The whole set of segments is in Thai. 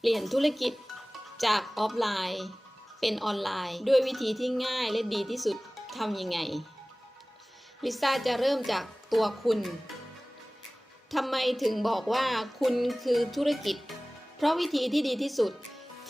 เปลี่ยนธุรกิจจากออฟไลน์ เป็นออนไลน์ ด้วยวิธีที่ง่ายและดีที่สุดทำยังไง ลิซ่าจะเริ่มจากตัวคุณทำไมถึงบอกว่าคุณคือธุรกิจ เพราะวิธีที่ดีที่สุด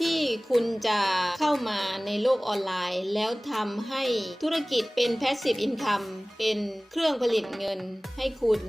ที่คุณจะเข้ามาในโลกออนไลน์ แล้วทำให้ธุรกิจเป็น passive income เป็นเครื่องผลิตเงินให้คุณ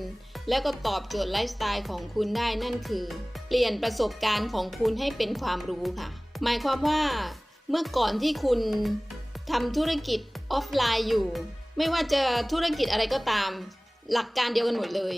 แล้วก็ตอบโจทย์ไลฟ์สไตล์ของคุณได้นั่นคือ เปลี่ยนประสบการณ์ของคุณให้เป็นความรู้ค่ะ หมายความว่าเมื่อก่อนที่คุณทำธุรกิจออฟไลน์อยู่ ไม่ว่าจะธุรกิจอะไรก็ตาม หลักการเดียวกันหมดเลย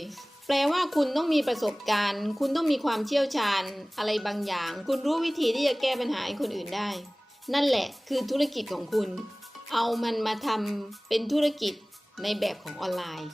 แปลว่าคุณต้องมีประสบการณ์ คุณต้องมีความเชี่ยวชาญอะไรบางอย่าง คุณรู้วิธีที่จะแก้ปัญหาให้คนอื่นได้ นั่นแหละคือธุรกิจของคุณ เอามันมาทำเป็นธุรกิจในแบบของออนไลน์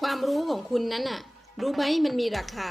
ความรู้ของคุณนั้นน่ะ รู้ไหมมันมีราคา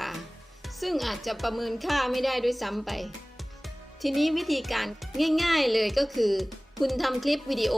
ซึ่งอาจจะประเมินค่าไม่ได้ด้วยซ้ำไป ทีนี้วิธีการง่ายๆเลยก็คือ คุณทำคลิปวิดีโอ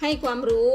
ให้ความรู้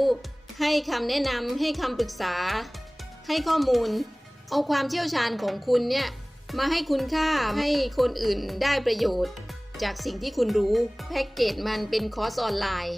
ให้คำแนะนำให้คำปรึกษา ให้ข้อมูล เอาความเชี่ยวชาญของคุณเนี่ยมาให้คุณค่าให้คนอื่นได้ประโยชน์ จากสิ่งที่คุณรู้ แพ็กเกจมันเป็นคอร์สออนไลน์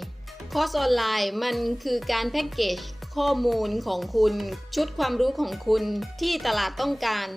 อร์สออนไลน์มันคือการแพ็กเกจข้อมูลของคุณ ชุดความรู้ของคุณที่ตลาดต้องการ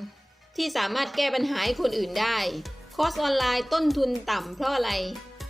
ที่สามารถแก้ปัญหาให้คนอื่นได้ คอร์สออนไลน์ต้นทุนต่ำเพราะอะไร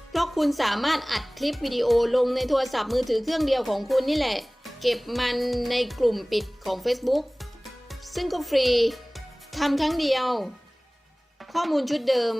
เพราะคุณสามารถอัดคลิปวิดีโอลงในโทรศัพท์มือถือเครื่องเดียวของคุณนี่แหละ เก็บมันในกลุ่มปิดของ Facebook ซึ่งก็ฟรีทำครั้งเดียว ข้อมูลชุดเดิม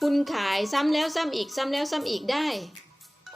คุณขายซ้ำแล้วซ้ำอีกซ้ำแล้วซ้ำอีกได้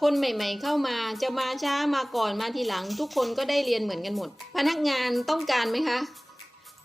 คนใหม่ ๆ เข้ามาจะมาช้ามาก่อนมาทีหลัง ทุกคนก็ได้เรียนเหมือนกันหมด พนักงานต้องการไหมคะ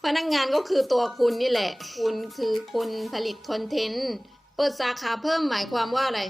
พนักงานก็คือตัวคุณนี่แหละ คุณคือคนผลิตคอนเทนต์เปิดสาขาเพิ่มหมายความว่าอะไร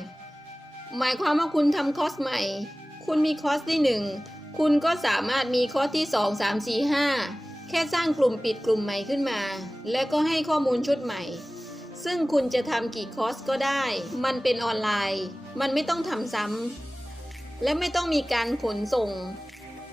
หมายความว่าคุณทำคอร์สใหม่ คุณมีคอร์สที่หนึ่งคุณก็สามารถมีคอร์สที่ 2 3 4 5 แค่สร้างกลุ่มปิดกลุ่มใหม่ขึ้นมา แล้วก็ให้ข้อมูลชุดใหม่ ซึ่งคุณจะทำกี่คอร์สก็ได้ มันเป็นออนไลน์ มันไม่ต้องทำซ้ำและไม่ต้องมีการขนส่ง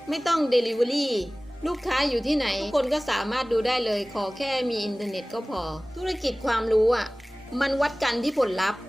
ไม่ต้อง Delivery ลูกค้าอยู่ที่ไหนทุกคนก็สามารถดูได้เลย ขอแค่มีอินเทอร์เน็ตก็พอ ธุรกิจความรู้อะ มันวัดกันที่ผลลัพธ์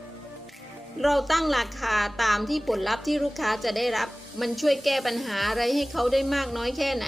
เราตั้งราคาตามที่ผลลัพธ์ที่ลูกค้าจะได้รับ มันช่วยแก้ปัญหาอะไรให้เขาได้มากน้อยแค่ไหน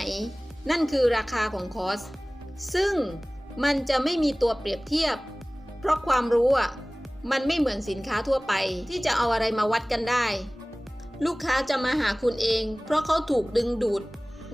นั่นคือราคาของคอร์สซึ่งมันจะไม่มีตัวเปรียบเทียบ เพราะความรู้อะ มันไม่เหมือนสินค้าทั่วไป ที่จะเอาอะไรมาวัดกันได้ ลูกค้าจะมาหาคุณเอง เพราะเขาถูกดึงดูด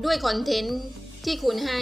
ด้วยคอนเทนต์ที่คุณให้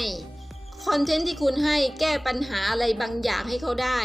คอนเทนต์ที่คุณให้แก้ปัญหาอะไรบางอย่างให้เขาได้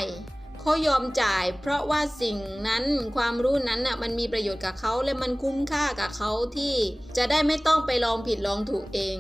เขายอมจ่าย เพราะว่าสิ่งนั้นความรู้นั้นน่ะมันมีประโยชน์กับเขาและมันคุ้มค่ากับเขาที่จะได้ไม่ต้องไปลองผิดลองถูกเอง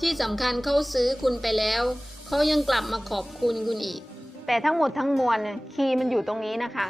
ที่สำคัญเขาซื้อคุณไปแล้วเขายังกลับมาขอบคุณคุณอีก แต่ทั้งหมดทั้งมวลเนี่ยคีย์มันอยู่ตรงนี้นะคะ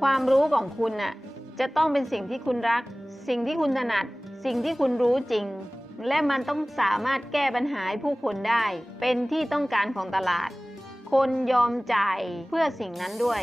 ความรู้ของคุณน่ะจะต้องเป็นสิ่งที่คุณรัก สิ่งที่คุณถนัด สิ่งที่คุณรู้จริง และมันต้องสามารถแก้ปัญหาให้ผู้คนได้ เป็นที่ต้องการของตลาด คนยอมจ่ายเพื่อสิ่งนั้นด้วย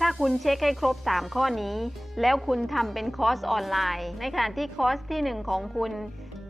ถ้าคุณเช็คให้ครบ 3 ข้อนี้ แล้วคุณทำเป็นคอร์สออนไลน์ ในขณะที่คอร์สที่ 1 ของคุณ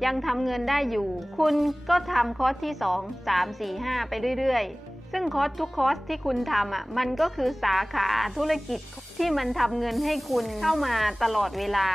ยังทำเงินได้อยู่ คุณก็ทำคอร์สที่ 2 3 4 5 ไปเรื่อยๆ ซึ่งคอร์สทุกคอร์สที่คุณทำอะมันก็คือสาขาธุรกิจที่มันทำเงินให้คุณเข้ามาตลอดเวลา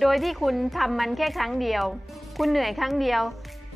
โดยที่คุณทำมันแค่ครั้งเดียว คุณเหนื่อยครั้งเดียว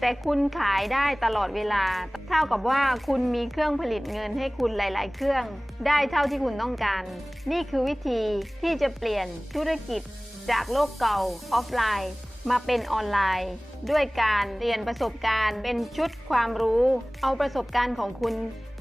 แต่คุณขายได้ตลอดเวลา เท่ากับว่าคุณมีเครื่องผลิตเงินให้คุณหลาย ๆ เครื่อง ได้เท่าที่คุณต้องการ นี่คือวิธีที่จะเปลี่ยนธุรกิจจากโลกเก่าออฟไลน์มาเป็นออนไลน์ ด้วยการเรียนประสบการณ์เป็นชุดความรู้ เอาประสบการณ์ของคุณ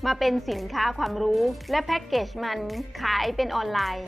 มาเป็นสินค้าความรู้ และแพ็กเกจมันขายเป็นออนไลน์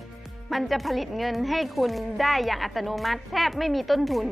มันจะผลิตเงินให้คุณได้อย่างอัตโนมัติ แทบไม่มีต้นทุน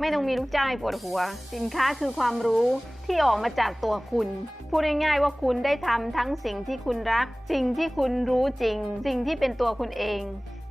ไม่ต้องมีลูกจ้างปวดหัว สินค้าคือความรู้ที่ออกมาจากตัวคุณ พูดง่ายๆว่าคุณได้ทำทั้งสิ่งที่คุณรัก สิ่งที่คุณรู้จริง สิ่งที่เป็นตัวคุณเอง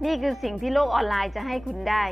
นี่คือสิ่งที่โลกออนไลน์จะให้คุณได้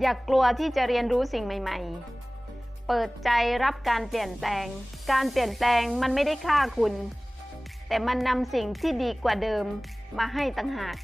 อย่ากกลัวที่จะเรียนรู้สิ่งใหม่ๆเปิดใจรับการเปลี่ยนแปลง การเปลี่ยนแปลงมันไม่ได้ฆ่าคุณ แต่มันนำสิ่งที่ดีกว่าเดิมมาให้ต่างหาก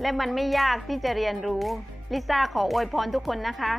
และมันไม่ยากที่จะเรียนรู้ ลิซ่าขออวยพรทุกคนนะคะ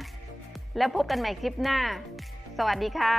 แล้วพบกันใหม่คลิปหน้า สวัสดีค่ะ